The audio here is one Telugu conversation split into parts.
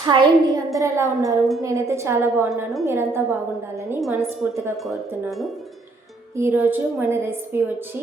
హాయ్ అండి అందరూ ఎలా ఉన్నారు? నేనైతే చాలా బాగున్నాను మీరంతా బాగుండాలని మనస్ఫూర్తిగా కోరుతున్నాను. ఈరోజు మన రెసిపీ వచ్చి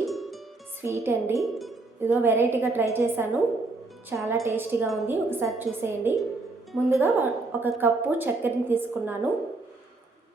స్వీట్ అండి. ఇదో వెరైటీగా ట్రై చేశాను చాలా టేస్టీగా ఉంది ఒకసారి చూసేయండి. ముందుగా ఒక కప్పు చక్కెరని తీసుకున్నాను.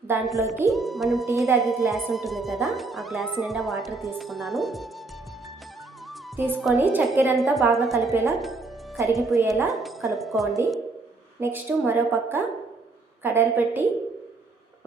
దాంట్లోకి మనం టీ తాగే గ్లాస్ ఉంటుంది కదా ఆ గ్లాస్ నిండా వాటర్ తీసుకున్నాను. తీసుకొని చక్కెర అంతా బాగా కలిపేలా కరిగిపోయేలా కలుపుకోండి. నెక్స్ట్ మరో పక్క కడలు పెట్టి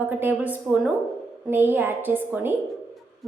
ఒక టేబుల్ స్పూను నెయ్యి యాడ్ చేసుకొని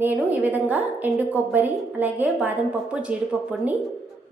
నేను ఈ విధంగా ఎండు కొబ్బరి అలాగే బాదం పప్పు జీడిపప్పుని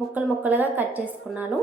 ముక్కలు ముక్కలుగా కట్ చేసుకున్నాను.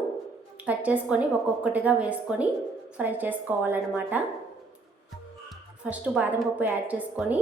కట్ చేసుకొని ఒక్కొక్కటిగా వేసుకొని ఫ్రై చేసుకోవాలన్నమాట. ఫస్ట్ బాదం పప్పు యాడ్ చేసుకొని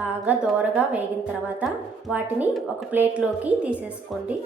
బాగా దోరగా వేగిన తర్వాత వాటిని ఒక ప్లేట్లోకి తీసేసుకోండి.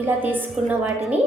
ఇలా తీసుకున్న వాటిని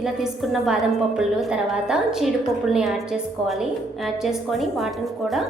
ఇలా తీసుకున్న బాదం పప్పులు తర్వాత జీడిపప్పుల్ని యాడ్ చేసుకోవాలి. యాడ్ చేసుకొని వాటిని కూడా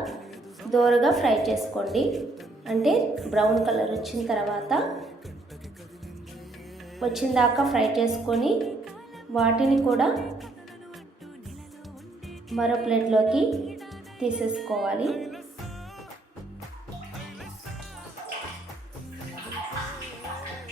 దోరగా ఫ్రై చేసుకోండి. అంటే బ్రౌన్ కలర్ వచ్చిన తర్వాత వచ్చిన దాకా ఫ్రై చేసుకొని వాటిని కూడా మరో ప్లేట్లోకి తీసేసుకోవాలి.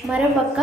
మరో పక్క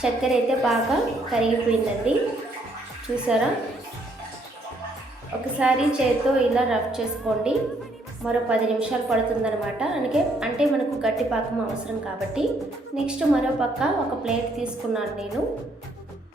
చక్కెర అయితే బాగా కరిగిపోయిందండి. చూసారా? ఒకసారి చేతితో ఇలా రఫ్ చేసుకోండి. మరో పది నిమిషాలు పడుతుందనమాట అందుకే అంటే మనకు గట్టి పాకం అవసరం కాబట్టి. నెక్స్ట్ మరో పక్క ఒక ప్లేట్ తీసుకున్నాను నేను.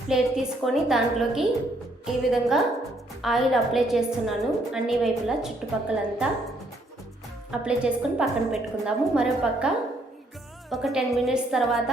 ప్లేట్ తీసుకొని దాంట్లోకి ఈ విధంగా ఆయిల్ అప్లై చేస్తున్నాను. అన్ని వైపులా చుట్టుపక్కలంతా అప్లై చేసుకొని పక్కన పెట్టుకుందాము. మరో పక్క ఒక టెన్ మినిట్స్ తర్వాత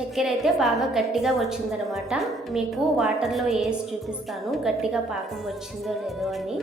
చక్కెర అయితే బాగా గట్టిగా వచ్చిందనమాట. మీకు వాటర్లో వేసి చూపిస్తాను గట్టిగా పాకం వచ్చిందో లేదో అని.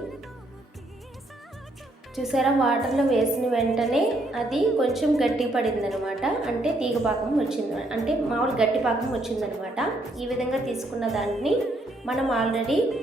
చూసారా? వాటర్లో వేసిన వెంటనే అది కొంచెం గట్టి పడిందనమాట. అంటే తీగ పాకం వచ్చింది. అంటే మామూలు గట్టి పాకం వచ్చిందనమాట. ఈ విధంగా తీసుకున్న దాన్ని మనం ఆల్రెడీ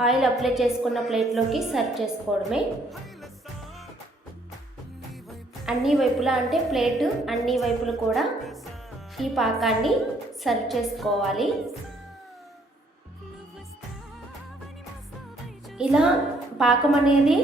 ఆయిల్ అప్లై చేసుకున్న ప్లేట్లోకి సర్వ్ చేసుకోవడమే. అన్ని వైపులా అంటే ప్లేట్ అన్ని వైపులు కూడా ఈ పాకాన్ని సర్వ్ చేసుకోవాలి. ఇలా పాకం అనేది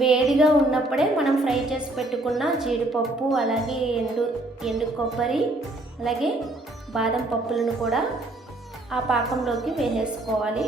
వేడిగా ఉన్నప్పుడే మనం ఫ్రై చేసి పెట్టుకున్న జీడిపప్పు అలాగే ఎండు ఎండు కొబ్బరి అలాగే బాదం పప్పులను కూడా ఆ పాకంలోకి వేసేసుకోవాలి.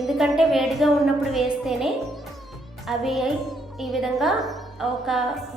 ఎందుకంటే వేడిగా ఉన్నప్పుడు వే అవి ఈ విధంగా ఒక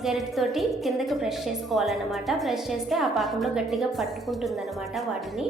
గరిటతోటి కిందకి ప్రెస్ చేసుకోవాలన్నమాట. ప్రెస్ చేస్తే ఆ పాకంలో గట్టిగా పట్టుకుంటుందన్నమాట వాటిని.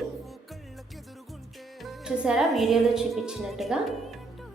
చూసారా? వీడియోలో చూపించినట్టుగా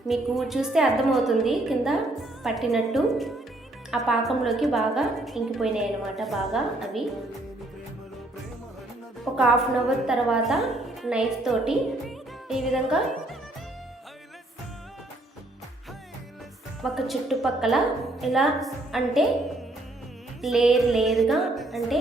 మీకు చూస్తే అర్థమవుతుంది కింద పట్టినట్టు ఆ పాకంలోకి బాగా ఇంకిపోయినాయి అనమాట బాగా అవి. ఒక హాఫ్ అన్ అవర్ తర్వాత నైఫ్ తోటి ఈ విధంగా ఒక చుట్టుపక్కల ఇలా అంటే లేర్ లేరుగా అంటే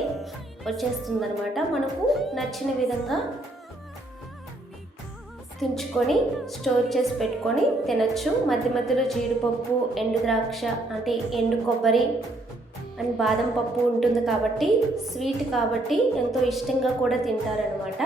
వచ్చేస్తుందనమాట మనకు నచ్చిన విధంగా తుంచుకొని స్టోర్ చేసి పెట్టుకొని తినచ్చు. మధ్య మధ్యలో జీడిపప్పు ఎండు ద్రాక్ష అంటే ఎండు కొబ్బరి అండ్ బాదం పప్పు ఉంటుంది కాబట్టి స్వీట్ కాబట్టి ఎంతో ఇష్టంగా కూడా తింటారనమాట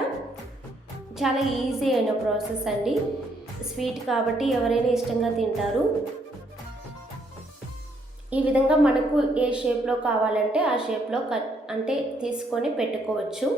చాలా ఈజీ అయిన ప్రాసెస్ అండి. స్వీట్ కాబట్టి ఎవరైనా ఇష్టంగా తింటారు. ఈ విధంగా మనకు ఏ షేప్లో కావాలంటే ఆ షేప్లో కట్ అంటే తీసుకొని పెట్టుకోవచ్చు.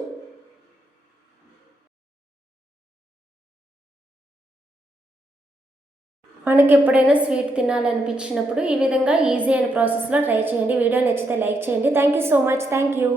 మనకి ఎప్పుడైనా స్వీట్ తినాలనిపించినప్పుడు ఈ విధంగా ఈజీ అయిన ప్రాసెస్లో ట్రై చేయండి. వీడియో నచ్చితే లైక్ చేయండి. Thank you so much. Thank you